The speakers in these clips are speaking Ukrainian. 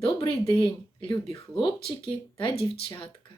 Добрий день, любі хлопчики та дівчатка.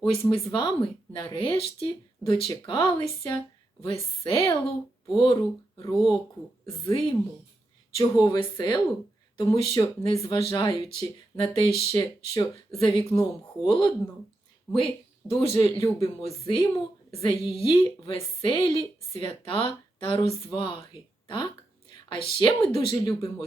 Ось ми з вами нарешті дочекалися веселу пору року, зиму. Чого веселу? Тому що, незважаючи на те, ще, що за вікном холодно, ми дуже любимо зиму за її веселі свята та розваги. Так? А ще ми дуже любимо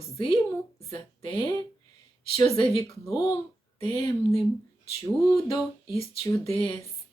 зиму за те, що за вікном темним чудо із чудес.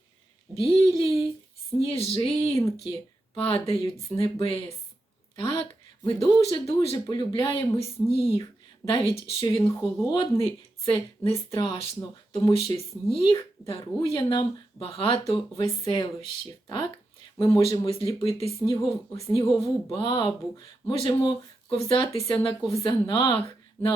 Білі сніжинки падають з небес. Так, ми дуже-дуже полюбляємо сніг. Навіть що він холодний, це не страшно, тому що сніг дарує нам багато веселощів. Так? Ми можемо зліпити снігов... снігову бабу, можемо ковзатися на ковзанах, на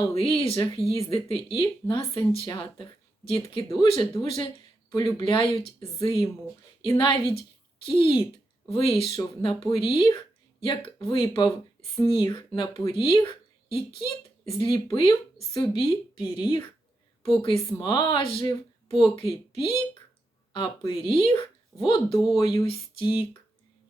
лижах їздити і на санчатах. Дітки дуже-дуже полюбляють зиму. І навіть кіт вийшов на поріг, як випав сніг на поріг, і кіт зліпив собі пиріг, поки смажив, поки пік, а пиріг водою стік.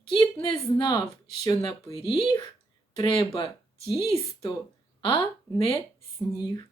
Кіт не знав, що на пиріг треба тісто, а не сніг.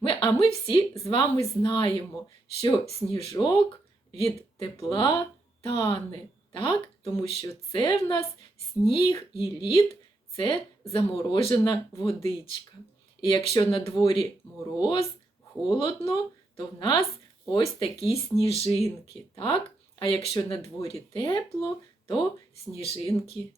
Ми, а ми всі з вами знаємо, що сніжок від тепла тане, так? тому що це в нас сніг і лід це заморожена водичка. І якщо на дворі мороз, холодно, то в нас ось такі сніжинки. так? А якщо на дворі тепло, то сніжинки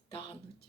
тануть.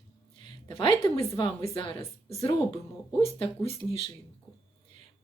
Давайте ми з вами зараз зробимо ось таку сніжинку.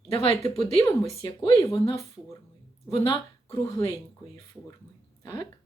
Давайте подивимось, якої вона форми. Вона кругленької форми. Так?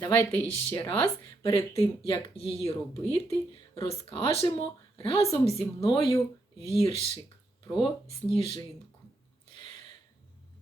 Давайте іще раз, перед тим, як її робити, розкажемо разом зі мною віршик про сніжинку.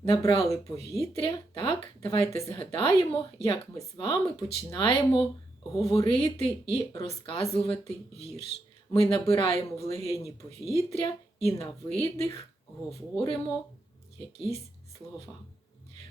Набрали повітря, так? Давайте згадаємо, як ми з вами починаємо говорити і розказувати вірш. Ми набираємо в легені повітря і на видих говоримо якісь слова.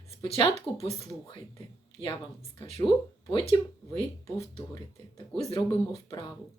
Спочатку послухайте, я вам скажу, потім ви повторите. Таку зробимо вправу.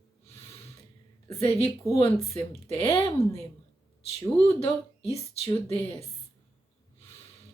За віконцем темним чудо із чудес.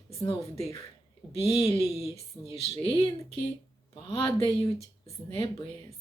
Знов дих. Білі сніжинки падають з небес.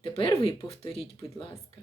Тепер ви повторіть, будь ласка,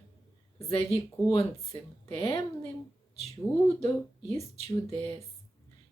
за віконцем темним чудо із чудес.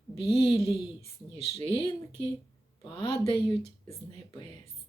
Білі сніжинки падають з небес.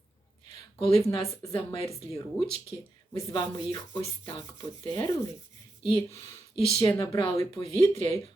Коли в нас замерзлі ручки, ми з вами їх ось так потерли і, і ще набрали повітря і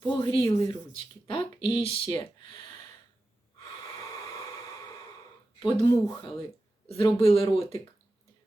погріли ручки, так? І ще подмухали, зробили ротик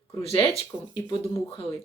кружечком і подмухали,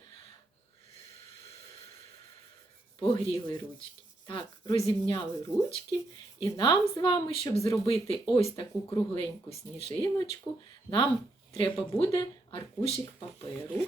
погріли ручки. Так, розімняли ручки, і нам з вами, щоб зробити ось таку кругленьку сніжиночку, нам треба буде аркушик паперу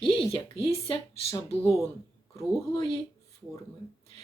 і якийсь шаблон круглої форми.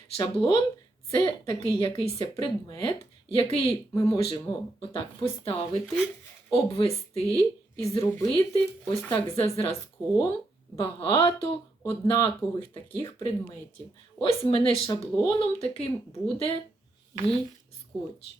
Шаблон це такий якийсь предмет, який ми можемо отак поставити, обвести і зробити ось так за зразком багато однакових таких предметів. Ось в мене шаблоном таким буде мій скотч.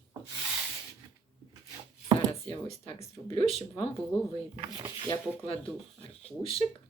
Зараз я ось так зроблю, щоб вам було видно. Я покладу аркушик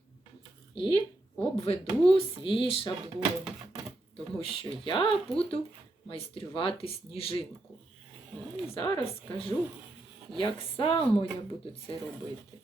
і обведу свій шаблон, тому що я буду майструвати сніжинку. Ну, зараз скажу, як само я буду це робити.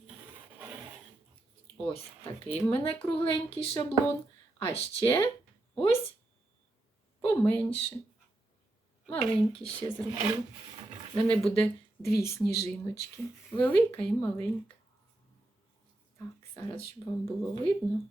Ось такий в мене кругленький шаблон, а ще ось поменше. Маленький ще зроблю. У мене буде дві сніжиночки. Велика і маленька. Так, зараз, щоб вам було видно.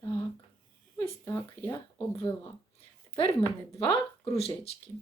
Так, ось так я обвела. Тепер в мене два кружечки.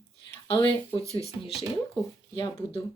Але оцю сніжинку я буду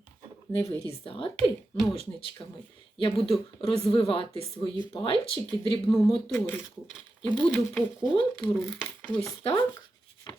не вирізати ножничками. я буду розвивати свої пальчики, дрібну моторику, і буду по контуру ось так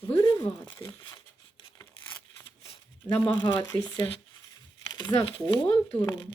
виривати. Намагатися за контуром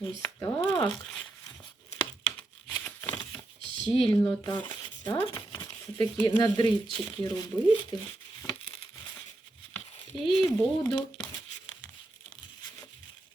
ось так. Щільно так, так, такі надривчики робити. І буду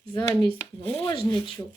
замість ножничок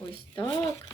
ось так.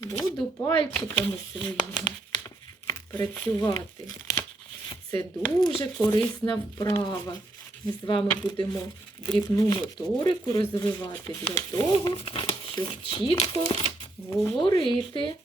Буду пальчиками своїми працювати. Це дуже корисна вправа. Ми з вами будемо дрібну моторику розвивати для того, щоб чітко говорити.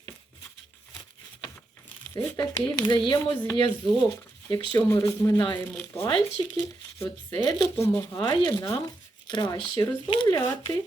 Це такий взаємозв'язок. Якщо ми розминаємо пальчики, то це допомагає нам краще розмовляти.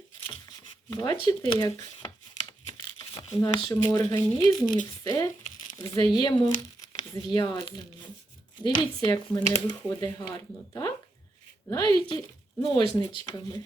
Бачите, як у нашому організмі все взаємозв'язано. Дивіться, як в мене виходить гарно, так? Навіть ножничками.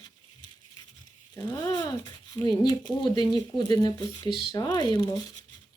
Так, ми нікуди, нікуди не поспішаємо.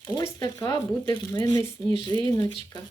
Ось така буде в мене сніжиночка.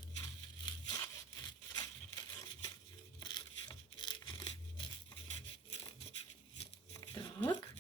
Так.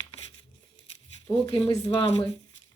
Поки ми з вами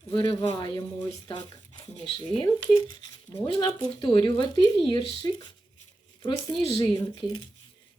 вириваємо ось так сніжинки, можна повторювати віршик про сніжинки.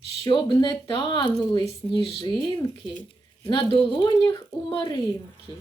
Щоб не танули сніжинки на долонях у Маринки.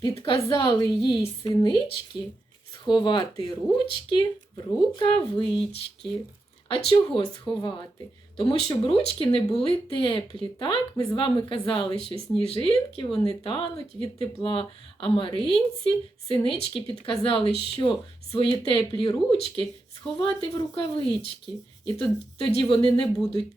Підказали їй синички сховати ручки в рукавички. А чого сховати? Тому щоб ручки не були теплі. Так, ми з вами казали, що сніжинки вони тануть від тепла. А маринці синички підказали, що свої теплі ручки сховати в рукавички. І тоді вони не будуть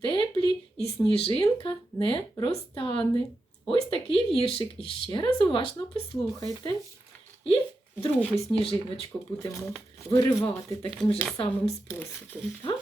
теплі, і сніжинка не розтане. Ось такий віршик. І ще раз уважно послухайте. І другу сніжиночку будемо виривати таким же самим способом. Так?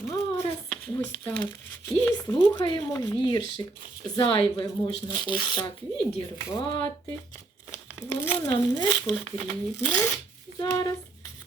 Зараз ось так. І слухаємо віршик. Зайве можна ось так відірвати. Воно нам не потрібне зараз.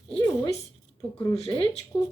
І ось по кружечку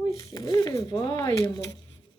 ось вириваємо.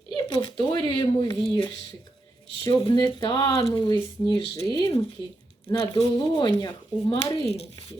І повторюємо віршик. Щоб не танули сніжинки на долонях у Маринки.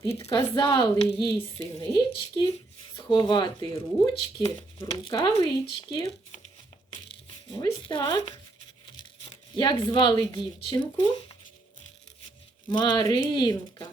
Підказали їй синички сховати ручки в рукавички. Ось так. Як звали дівчинку? Маринка.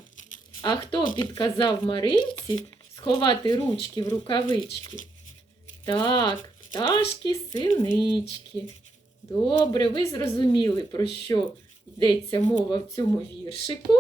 А хто підказав Маринці сховати ручки в рукавички? Так, пташки синички. Добре, ви зрозуміли, про що йдеться мова в цьому віршику,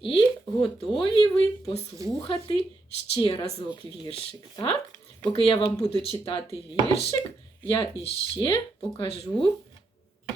і готові ви послухати ще разок віршик. Так? Поки я вам буду читати віршик, я іще покажу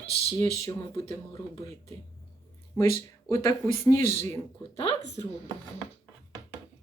іще, що ми будемо робити. Ми ж отаку сніжинку так зробимо.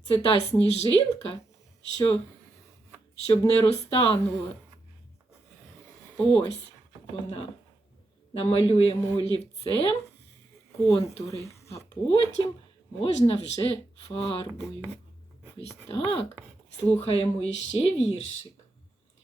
Це та сніжинка, що, щоб не розтанула. Ось вона. Намалюємо олівцем контури, а потім можна вже фарбою. Ось так. Слухаємо іще віршик.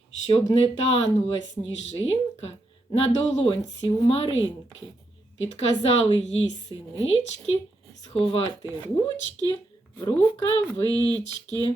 Щоб не танула сніжинка на долонці у Маринки, підказали їй синички сховати ручки в рукавички.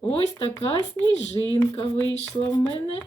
Ось така сніжинка вийшла в мене.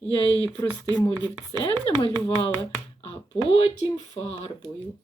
Я її простим олівцем намалювала, а потім фарбою.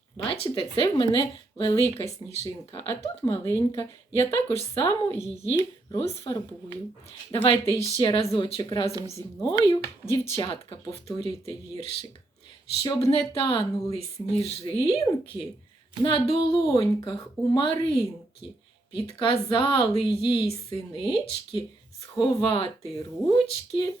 Бачите, це в мене велика сніжинка, а тут маленька. Я також само її розфарбую. Давайте іще разочок разом зі мною, дівчатка, повторюйте віршик. Щоб не танули сніжинки на долоньках у Маринки, підказали їй синички сховати ручки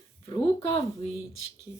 в рукавички.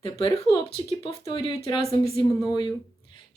Тепер хлопчики повторюють разом зі мною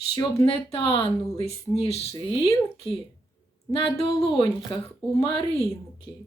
щоб не танули сніжинки на долоньках у Маринки.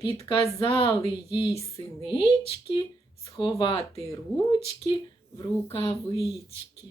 Підказали їй синички сховати ручки в рукавички.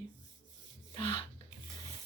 Так,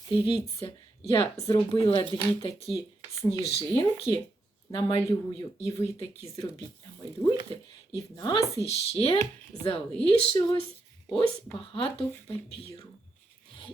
дивіться, я зробила дві такі сніжинки, намалюю, і ви такі зробіть, намалюйте. І в нас іще залишилось ось багато папіру.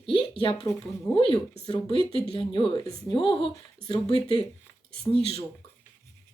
І я пропоную зробити для нього, з нього зробити сніжок.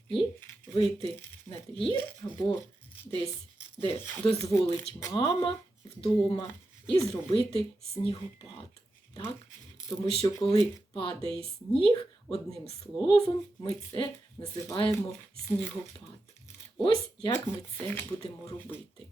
І вийти на двір або десь, де дозволить мама вдома, і зробити снігопад. Так? Тому що коли падає сніг, одним словом, ми це називаємо снігопад. Ось як ми це будемо робити.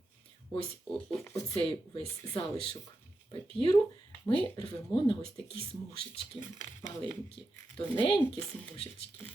Ось о- о- оцей весь залишок папіру ми рвемо на ось такі смужечки маленькі, тоненькі смужечки.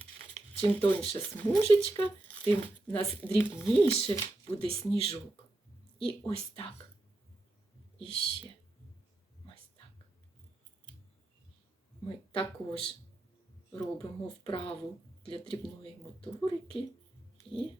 Чим тоньша смужечка, тим у нас дрібніше буде сніжок. І ось так. І ще ось так. Ми також робимо вправу для дрібної моторики і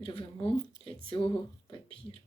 рвемо для цього папір.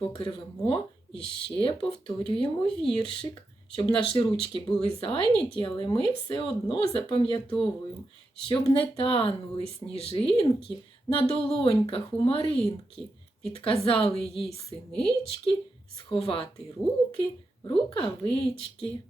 Поки рвемо і ще повторюємо віршик, щоб наші ручки були зайняті, але ми все одно запам'ятовуємо, щоб не танули сніжинки на долоньках у Маринки. Підказали їй синички сховати руки, рукавички.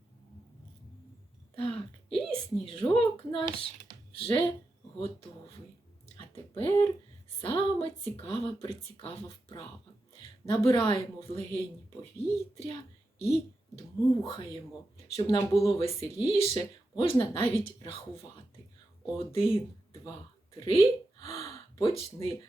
Так, і сніжок наш вже готовий. А тепер сама цікава прицікава вправа. Набираємо в легені повітря і дмухаємо. Щоб нам було веселіше, можна навіть рахувати. Один, два, три. Почни.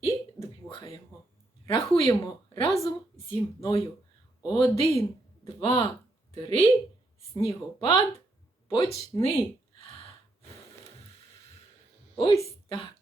І дмухаємо. Рахуємо разом зі мною. Один, два, три. Снігопад почни. Ось так.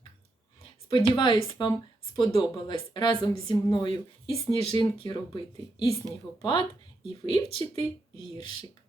Сподіваюсь, вам сподобалось разом зі мною і сніжинки робити, і снігопад, і вивчити віршик.